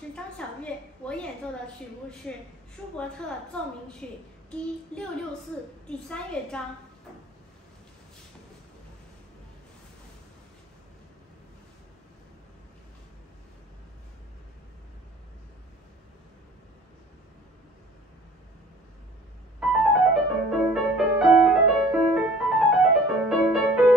是张小月，我演奏的曲目是舒伯特奏鸣曲第六六四第三乐章。